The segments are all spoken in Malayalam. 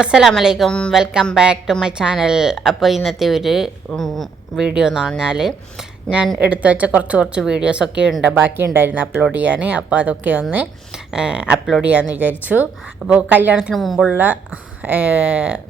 അസ്സലാമലൈക്കും. Welcome back to my channel. അപ്പോൾ ഇന്നത്തെ ഒരു വീഡിയോ എന്ന് പറഞ്ഞാൽ ഞാൻ എടുത്തു വെച്ച കുറച്ച് കുറച്ച് വീഡിയോസൊക്കെ ഉണ്ട് ബാക്കി ഉണ്ടായിരുന്നു അപ്ലോഡ് ചെയ്യാൻ. അപ്പോൾ അതൊക്കെ ഒന്ന് അപ്ലോഡ് ചെയ്യാമെന്ന് വിചാരിച്ചു. അപ്പോൾ കല്യാണത്തിന് മുമ്പുള്ള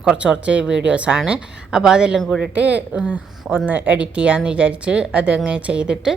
കുറച്ച് കുറച്ച് വീഡിയോസാണ്. അപ്പോൾ അതെല്ലാം കൂടിയിട്ട് ഒന്ന് എഡിറ്റ് ചെയ്യാമെന്ന് വിചാരിച്ച് അതങ്ങ് ചെയ്തിട്ട്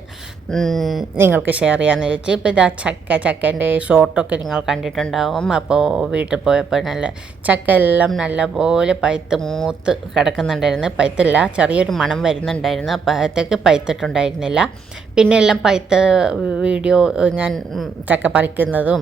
നിങ്ങൾക്ക് ഷെയർ ചെയ്യാമെന്ന് വിചാരിച്ച്. ഇപ്പോൾ ഇതാ ചക്ക ചക്കേന്റെ ഷോർട്ടൊക്കെ നിങ്ങൾ കണ്ടിട്ടുണ്ടാവും. അപ്പോൾ വീട്ടിൽ പോയപ്പോൾ നല്ല ചക്ക എല്ലാം നല്ലപോലെ പഴുത്ത് മൂത്ത് കിടക്കുന്നുണ്ടായിരുന്നു. പഴുത്തില്ല ചെറിയൊരു മണം വരുന്നുണ്ടായിരുന്നു. അപ്പോൾ അകത്തേക്ക് പഴുത്തിട്ടുണ്ടായിരുന്നില്ല. പിന്നെ എല്ലാം പഴുത്ത വീഡിയോ ഞാൻ ചക്ക പറിക്കുന്നതും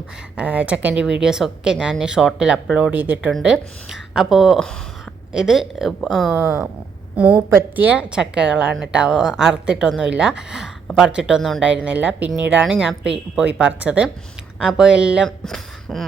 ചക്കന്റെ വീഡിയോസൊക്കെ ഞാൻ ഷോർട്ടിൽ അപ്ലോഡ് ചെയ്തിട്ടുണ്ട്. അപ്പോൾ ഇത് മൂപ്പെത്തിയ ചക്കകളാണ് കേട്ടോ അറുത്തിട്ടൊന്നുമില്ല. പറിച്ചിട്ടൊന്നും ഉണ്ടായിരുന്നില്ല. പിന്നീടാണ് ഞാൻ പോയി പറിച്ചത്. അപ്പോൾ എല്ലാം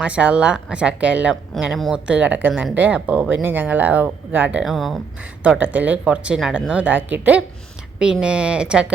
മസാല ചക്കയെല്ലാം ഇങ്ങനെ മൂത്ത് കിടക്കുന്നുണ്ട്. അപ്പോൾ പിന്നെ ഞങ്ങൾ ഗാർഡൻ തോട്ടത്തിൽ കുറച്ച് നടന്നു. ഇതാക്കിയിട്ട് പിന്നെ ചക്ക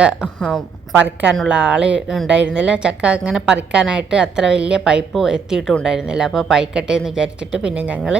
പറിക്കാനുള്ള ആൾ ഉണ്ടായിരുന്നില്ല. ചക്ക അങ്ങനെ പറിക്കാനായിട്ട് അത്ര വലിയ പൈപ്പ് എത്തിയിട്ടും ഉണ്ടായിരുന്നില്ല. അപ്പോൾ പൈക്കട്ടെ എന്ന് വിചാരിച്ചിട്ട് പിന്നെ ഞങ്ങൾ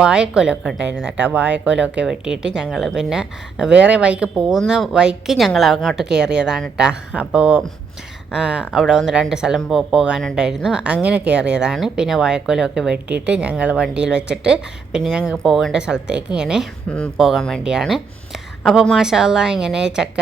വാഴക്കൊലൊക്കെ ഉണ്ടായിരുന്നു കേട്ടോ. വാഴക്കൊലൊക്കെ വെട്ടിയിട്ട് ഞങ്ങൾ പിന്നെ വേറെ വൈക്ക് പോകുന്ന വൈക്ക് ഞങ്ങൾ അങ്ങോട്ട് കയറിയതാണ് കേട്ടോ. അപ്പോൾ അവിടെ ഒന്ന് രണ്ട് സ്ഥലം പോ പോകാനുണ്ടായിരുന്നു. അങ്ങനെ കയറിയതാണ്. പിന്നെ വാഴക്കൊലമൊക്കെ വെട്ടിയിട്ട് ഞങ്ങൾ വണ്ടിയിൽ വെച്ചിട്ട് പിന്നെ ഞങ്ങൾക്ക് പോകേണ്ട സ്ഥലത്തേക്ക് ഇങ്ങനെ പോകാൻ വേണ്ടിയാണ്. അപ്പോൾ മാഷാല്ല ഇങ്ങനെ ചക്ക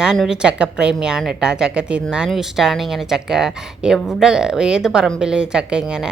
ഞാനൊരു ചക്കപ്രേമിയാണ് കേട്ടോ ചക്ക തിന്നാനും ഇഷ്ടമാണ് ഇങ്ങനെ ചക്ക എവിടെ ഏത് പറമ്പിൽ ചക്ക ഇങ്ങനെ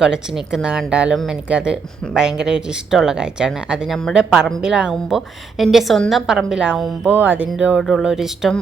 കൊലച്ച് നിൽക്കുന്ന കണ്ടാലും എനിക്കത് ഭയങ്കര ഒരു ഇഷ്ടമുള്ള കാഴ്ചയാണ്. അത് നമ്മുടെ പറമ്പിലാകുമ്പോൾ എന്റെ സ്വന്തം പറമ്പിലാകുമ്പോൾ അതിന്റോടുള്ള ഒരു ഇഷ്ടം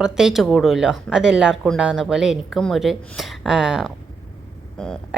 പ്രത്യേകിച്ച് കൂടുമല്ലോ. അതെല്ലാവർക്കും ഉണ്ടാകുന്ന പോലെ എനിക്കും ഒരു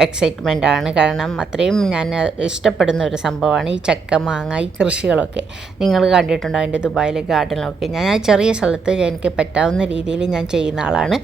എക്സൈറ്റ്മെന്റ് ആണ്. കാരണം അത്രയും ഞാൻ ഇഷ്ടപ്പെടുന്ന ഒരു സംഭവമാണ് ഈ ചക്ക മാങ്ങ ഈ കൃഷികളൊക്കെ. നിങ്ങൾ കണ്ടിട്ടുണ്ടോ അതിന്റെ ദുബായിലെ ഗാർഡനിലൊക്കെ? ഞാൻ ആ ചെറിയ സ്ഥലത്ത് എനിക്ക് പറ്റാവുന്ന രീതിയിൽ ഞാൻ ചെയ്യുന്ന ആളാണ്.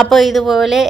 അപ്പോൾ ഇതുപോലെ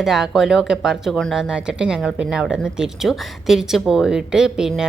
ഇതാ കൊലമൊക്കെ പറിച്ചു കൊണ്ടുവന്ന് വെച്ചിട്ട് ഞങ്ങൾ പിന്നെ അവിടെ നിന്ന് തിരിച്ചു. തിരിച്ചു പോയിട്ട് പിന്നെ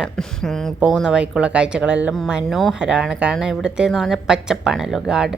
പോകുന്ന വഴിക്കുള്ള കാഴ്ചകളെല്ലാം മനോഹരമാണ്. കാരണം ഇവിടുത്തെ എന്ന് പറഞ്ഞാൽ പച്ചപ്പാണല്ലോ ഗാർഡ്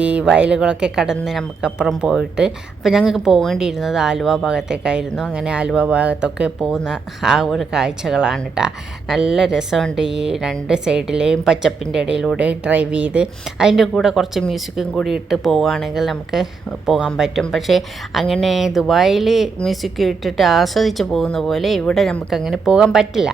ഈ വയലുകളൊക്കെ കടന്ന് നമുക്കപ്പുറം പോയിട്ട്. അപ്പോൾ ഞങ്ങൾക്ക് പോകേണ്ടിയിരുന്നത് ആലുവ ഭാഗത്തേക്കായിരുന്നു. അങ്ങനെ ആലുവ ഭാഗത്തൊക്കെ പോകുന്ന ആ ഒരു കാഴ്ചകളാണ് കേട്ടോ നല്ല രസമുണ്ട് ഈ രണ്ട് സൈഡിലെയും പച്ചപ്പിന്റെ ഇടയിലൂടെ ഡ്രൈവ് ചെയ്ത്. അതിന്റെ കൂടെ കുറച്ച് മ്യൂസിക്കും കൂടി ഇട്ട് പോവുകയാണെങ്കിൽ നമുക്ക് പോകാൻ പറ്റും. പക്ഷേ അങ്ങനെ ദുബായിൽ മ്യൂസിക് ഇട്ടിട്ട് ആസ്വദിച്ച് പോകുന്ന പോലെ ഇവിടെ നമുക്ക് അങ്ങനെ പോകാൻ പറ്റില്ല.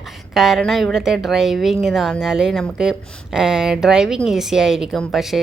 കാരണം ഇവിടുത്തെ ഡ്രൈവിംഗ് എന്ന് പറഞ്ഞാൽ നമുക്ക് ഡ്രൈവിംഗ് ഈസി ആയിരിക്കും. പക്ഷേ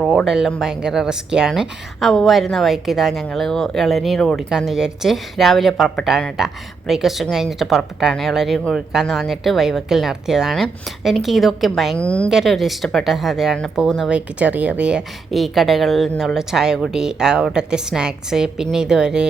റോഡെല്ലാം ഭയങ്കര റിസ്ക്കിയാണ് അപ്പോൾ വരുന്ന വഴിക്ക് ഇതാ ഞങ്ങൾ ഇളനീർ ഓടിക്കാമെന്ന് വിചാരിച്ച് രാവിലെ പുറപ്പെട്ടാണ് കേട്ടോ ബ്രേക്ക്ഫാസ്റ്റും കഴിഞ്ഞിട്ട് പുറപ്പെട്ടാണ്. ഇളനീർ കുഴിക്കാന്ന് പറഞ്ഞിട്ട് വൈവക്കിൽ നടത്തിയതാണ്. എനിക്ക് ഇതൊക്കെ ഭയങ്കര ഒരു ഇഷ്ടപ്പെട്ട കഥയാണ്. പോകുന്ന വഴിക്ക് ചെറിയ ചെറിയ ഈ കടകളിൽ നിന്നുള്ള ചായ കുടി അവിടുത്തെ സ്നാക്സ് പിന്നെ ഇതൊരു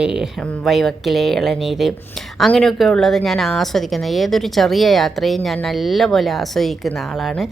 വൈവക്കിലെ ഇളനീര് അങ്ങനെയൊക്കെ ഉള്ളത് ഞാൻ ആസ്വദിക്കുന്നത് ഏതൊരു ചെറിയ യാത്രയും ഞാൻ നല്ലപോലെ ആസ്വദിക്കുന്ന ആളാണ്.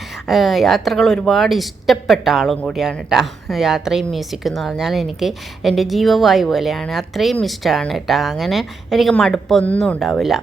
യാത്രകൾ ഒരുപാട് ഇഷ്ടപ്പെട്ട ആളും കൂടിയാണ് കേട്ടോ യാത്രയും മ്യൂസിക് എന്ന് പറഞ്ഞാൽ എനിക്ക് എന്റെ ജീവവായു പോലെയാണ്. അത്രയും ഇഷ്ടമാണ് കേട്ടോ അങ്ങനെ എനിക്ക് മടുപ്പൊന്നും ഉണ്ടാവില്ല.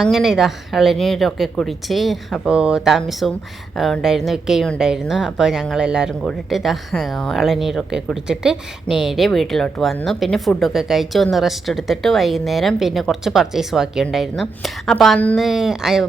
അങ്ങനെ ഇതാ ഇളനീരൊക്കെ കുടിച്ച് അപ്പോൾ താമസവും ഉണ്ടായിരുന്നു ഇക്കയും ഉണ്ടായിരുന്നു. അപ്പോൾ ഞങ്ങളെല്ലാവരും കൂടിയിട്ട് ഇതാ ഇളനീരൊക്കെ കുടിച്ചിട്ട് നേരെ വീട്ടിലോട്ട് വന്നു. പിന്നെ ഫുഡൊക്കെ കഴിച്ച് ഒന്ന് റെസ്റ്റ് എടുത്തിട്ട് വൈകുന്നേരം പിന്നെ കുറച്ച് പർച്ചേസ് ബാക്കിയുണ്ടായിരുന്നു അപ്പോൾ അന്ന്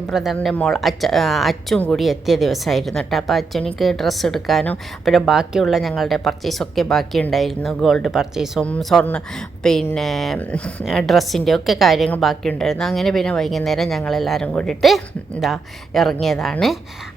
ബ്രദറിന്റെ മോൾ അച്ഛ അച്ഛും കൂടി എത്തിയ ദിവസമായിരുന്നു കേട്ടോ. അപ്പോൾ അച്ഛനിക്ക് ഡ്രസ്സ് എടുക്കാനും പിന്നെ ബാക്കിയുള്ള ഞങ്ങളുടെ പർച്ചേസൊക്കെ ബാക്കിയുണ്ടായിരുന്നു ഗോൾഡ് പർച്ചേസും സ്വർണ പിന്നെ ഡ്രസ്സിന്റെ ഒക്കെ കാര്യങ്ങൾ ബാക്കിയുണ്ടായിരുന്നു അങ്ങനെ പിന്നെ വൈകുന്നേരം ഞങ്ങളെല്ലാവരും കൂടിയിട്ട് എന്താ ഇറങ്ങിയതാണ്.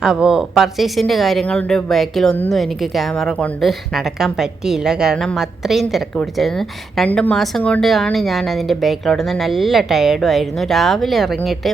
അപ്പോൾ പർച്ചേസിന്റെ കാര്യങ്ങളുടെ ബാക്കിലൊന്നും എനിക്ക് ക്യാമറ കൊണ്ട് നടക്കാൻ പറ്റിയില്ല. കാരണം അത്രയും തിരക്ക് പിടിച്ചത് രണ്ട് മാസം കൊണ്ടാണ് ഞാൻ അതിന്റെ ബാക്കിലോടുന്ന നല്ല ടയേർഡും ആയിരുന്നു. രാവിലെ ഇറങ്ങിയിട്ട്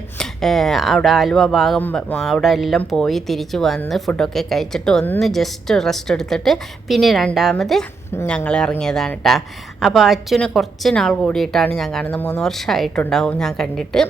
അവിടെ ആലുവ ഭാഗം അവിടെ എല്ലാം പോയി തിരിച്ച് വന്ന് ഫുഡൊക്കെ കഴിച്ചിട്ട് ഒന്ന് ജസ്റ്റ് റെസ്റ്റ് എടുത്തിട്ട് പിന്നെ രണ്ടാമത് ഞങ്ങൾ ഇറങ്ങിയതാണ് കേട്ടോ അപ്പോൾ അച്ഛന് കുറച്ച് നാൾ കൂടിയിട്ടാണ് ഞാൻ കാണുന്നത്. മൂന്ന് വർഷമായിട്ടുണ്ടാവും ഞാൻ കണ്ടിട്ട്.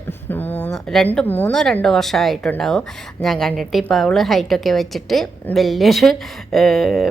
മൂന്ന് രണ്ട് മൂന്നോ രണ്ടോ വർഷമായിട്ടുണ്ടാവും. ഞാൻ കണ്ടിട്ട് ഇപ്പോൾ അവൾ ഹൈറ്റൊക്കെ വെച്ചിട്ട് വലിയൊരു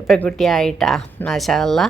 പെൺകുട്ടിയായിട്ടാണ് പെൺകുട്ടിയായിട്ടാ മാഷാല്ല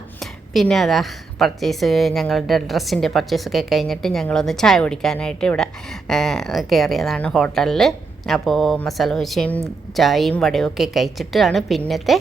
പിന്നെ അതാ പർച്ചേസ് ഞങ്ങളുടെ ഡ്രസ്സിന്റെ പർച്ചേസൊക്കെ കഴിഞ്ഞിട്ട് ഞങ്ങളൊന്ന് ചായ കുടിക്കാനായിട്ട് ഇവിടെ കയറിയതാണ് ഹോട്ടലിൽ അപ്പോൾ മസാല ദോശയും ചായയും വടയും ഒക്കെ കഴിച്ചിട്ടാണ് പിന്നത്തെ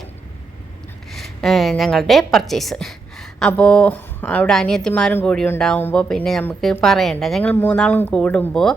ഞങ്ങളുടെ പർച്ചേസ് അപ്പോൾ അവിടെ അനിയത്തിമാരും കൂടി ഉണ്ടാവുമ്പോൾ പിന്നെ നമുക്ക് പറയണ്ട. ഞങ്ങൾ മൂന്നാളും കൂടുമ്പോൾ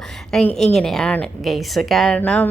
ഇങ്ങനെയാണ് ഗെയ്സ് കാരണം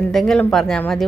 എന്തെങ്കിലും പറഞ്ഞാൽ മതി.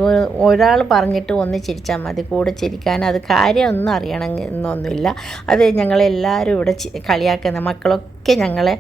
ഒരാൾ പറഞ്ഞിട്ട് ഒന്ന് ചിരിച്ചാൽ മതി. കൂടെ ചിരിക്കാൻ അത് കാര്യമൊന്നും അറിയണം എന്നൊന്നുമില്ല അത് ഞങ്ങളെല്ലാവരും ഇവിടെ കളിയാക്കുന്ന മക്കളൊക്കെ ഞങ്ങളെ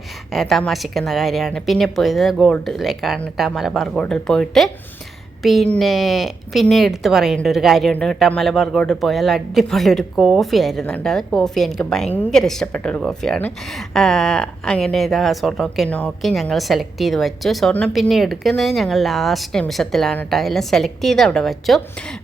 തമാശിക്കുന്ന കാര്യമാണ്. പിന്നെ പോയത് ഗോൾഡിലേക്കാണ്. കേട്ടോ മലബാർ ഗോൾഡിൽ പോയിട്ട് പിന്നെ പിന്നെ എടുത്ത് പറയേണ്ട ഒരു കാര്യമുണ്ട് കേട്ടോ. മലബാർ ഗോഡ് പോയാൽ അടിപൊളി ഒരു കോഫി ആയിരുന്നുണ്ട്. അത് കോഫി എനിക്ക് ഭയങ്കര ഇഷ്ടപ്പെട്ട ഒരു കോഫിയാണ്. അങ്ങനെ ഇതാ സ്വർണമൊക്കെ നോക്കി ഞങ്ങൾ സെലക്ട് ചെയ്ത് വെച്ചു. സ്വർണം പിന്നെ എടുക്കുന്നത് ഞങ്ങൾ ലാസ്റ്റ് നിമിഷത്തിലാണ് കേട്ടോ. അതെല്ലാം സെലക്ട് ചെയ്ത് അവിടെ വെച്ചു.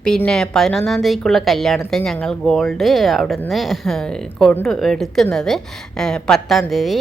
പിന്നെ പതിനൊന്നാം തീയതിക്കുള്ള കല്യാണത്തിന് ഞങ്ങൾ ഗോൾഡ് അവിടെ നിന്ന് കൊണ്ട് എടുക്കുന്നത് പത്താം തീയതി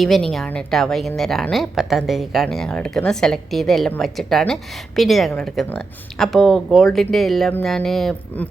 ഈവനിങ് ആണ് കേട്ടോ വൈകുന്നേരമാണ് പത്താം തീയതിക്കാണ് ഞങ്ങൾ എടുക്കുന്നത്. സെലക്ട് ചെയ്ത് എല്ലാം വച്ചിട്ടാണ് പിന്നെ ഞങ്ങൾ എടുക്കുന്നത്. അപ്പോൾ ഗോൾഡിന്റെ എല്ലാം ഞാൻ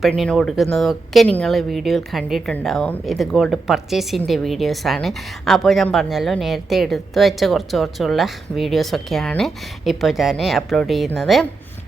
പെണ്ണിന് കൊടുക്കുന്നതൊക്കെ നിങ്ങൾ വീഡിയോയിൽ കണ്ടിട്ടുണ്ടാവും. ഇത് ഗോൾഡ് പർച്ചേസിന്റെ വീഡിയോസാണ് അപ്പോൾ ഞാൻ പറഞ്ഞല്ലോ നേരത്തെ എടുത്തു വെച്ച കുറച്ച് കുറച്ചുള്ള വീഡിയോസൊക്കെയാണ് ഇപ്പോൾ ഞാൻ അപ്ലോഡ് ചെയ്യുന്നത്.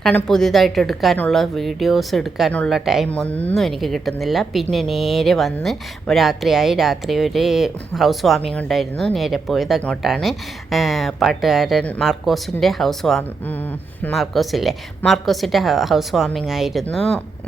കാരണം പുതിയതായിട്ട് എടുക്കാനുള്ള വീഡിയോസ് എടുക്കാനുള്ള ടൈം ഒന്നും എനിക്ക് കിട്ടുന്നില്ല. പിന്നെ നേരെ വന്ന് രാത്രിയായി. രാത്രി ഒരു ഹൗസ് വാമിംഗ് ഉണ്ടായിരുന്നു. നേരെ പോയത് അങ്ങോട്ടാണ്. പാട്ടുകാരൻ മാർക്കോസിന്റെ ഹൗസ് വാം മാർക്കോസില്ലേ മാർക്കോസിന്റെ ഹൗസ് വാമിംഗ് ആയിരുന്നു.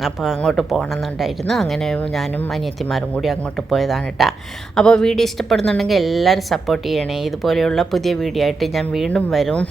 അപ്പോൾ അങ്ങോട്ട് പോകണമെന്നുണ്ടായിരുന്നു. അങ്ങനെ ഞാനും അനിയത്തിമാരും കൂടി അങ്ങോട്ട് പോയതാണ് കേട്ടോ അപ്പോൾ വീഡിയോ ഇഷ്ടപ്പെടുന്നുണ്ടെങ്കിൽ എല്ലാവരും സപ്പോർട്ട് ചെയ്യണേ. ഇതുപോലെയുള്ള പുതിയ വീഡിയോ ആയിട്ട് ഞാൻ വീണ്ടും വരും.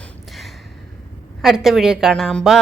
அடுத்த வீடியோ காணாம்பா